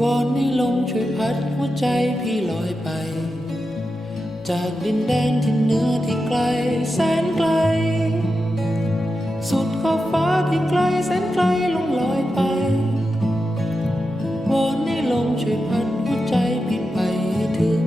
วอนให้ลมช่วยพัดหัวใจพี่ลอยไป จากดินแดนที่เหนือที่ไกลแสนไกล สุดขอบฟ้าที่ไกลแสนไกลลงลอยไปวอนให้ลมช่วยพัดหัวใจพี่ไปให้ถึง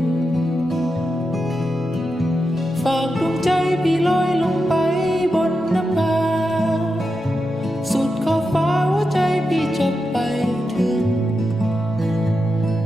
ฝากดวงใจพี่ลอยลงไป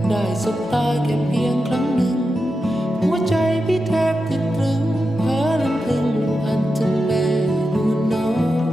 ได้สบตาแค่เพียงครั้งหนึ่ง หัวใจพี่แทบติดตรึงเพ้อลำพึงอันถึงแม่ดูน้อง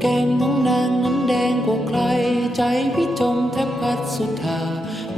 แก้มน้องนางนั้นแดงกว่าใคร ใจพี่จมแทบพัดสุดทา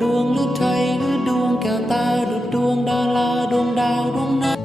ดวงหรือไทยหรือดวงแก้วตาดุดดวงดาราดวงดาวดวงน้ำ